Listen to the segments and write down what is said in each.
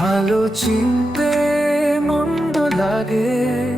ভালো চিনতে মন্দ লাগে।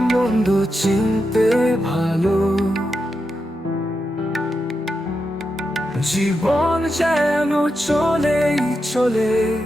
মন্দ চিনতে ভালো। জীবন যেন চলেই চলে।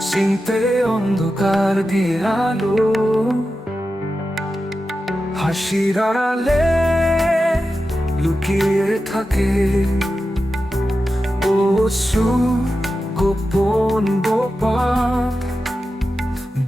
চিনতে অন্ধকার দিয়ে আলো। হাসির আড়ালে লুকিয়ে থাকে। অশ্রু গোপন গোপাল,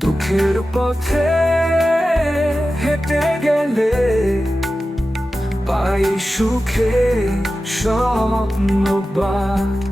দুঃখের পথে হেঁটে গেলে পাই সুখে স্বপ্নবাদ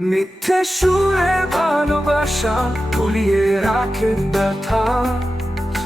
মিথ্যে সুরে ভালোবাসা তুলিয়ে রাখে ব্যথা।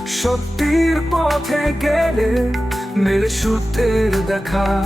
সত্যির পথে গেলে মেলে সূত্রের দেখা।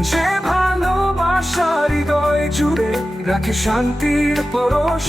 যে ভালোবাসা হৃদয় জুড়ে রাখে শান্তির পরশ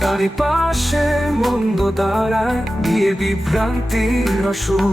তার পাশে মন্দ দাঁড়ায় দিয়ে বিভ্রান্তির রসুন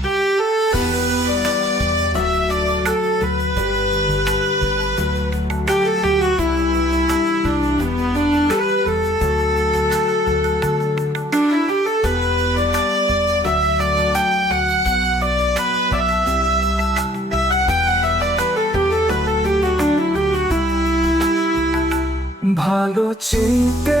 চিনতে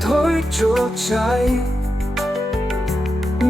ধৈর্য চাই,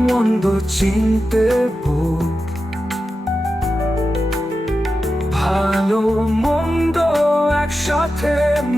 মন্দ চিনতে বোধ ভালো মন্দ একসাথে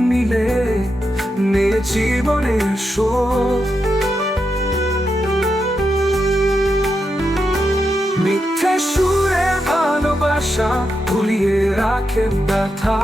মিলে নে জীবনের শোক মিথ্যে সুরে ভালোবাসা ভুলিয়ে রাখে ব্যথা।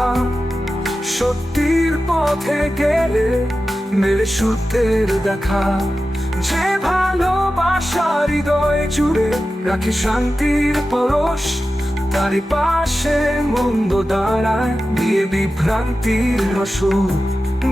সত্যির পথে গেলে মেলে সূত্রের দেখা। যে ভালোবাসা হৃদয় জুড়ে রাখে শান্তির পরশ তারই পাশে মন্দ দাঁড়ায় দিয়ে বিভ্রান্তির রসুন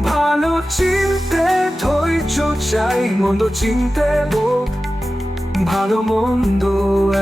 ভালো চিনতে, ধৈর্য চাই, মন্দ চিনতে বোধ। ভালো মন্দ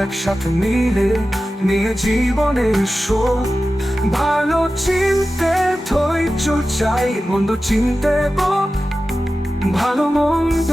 একসাথে মিলে, নিয়ে জীবনের শোক ভালো চিনতে চাই মন্দ চিনতে ভালো মন্দ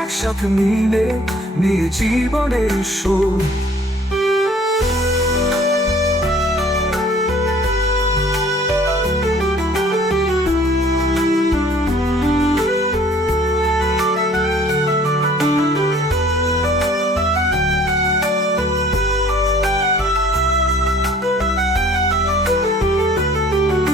একসাথে মিলে নিয়ে জীবনের শোক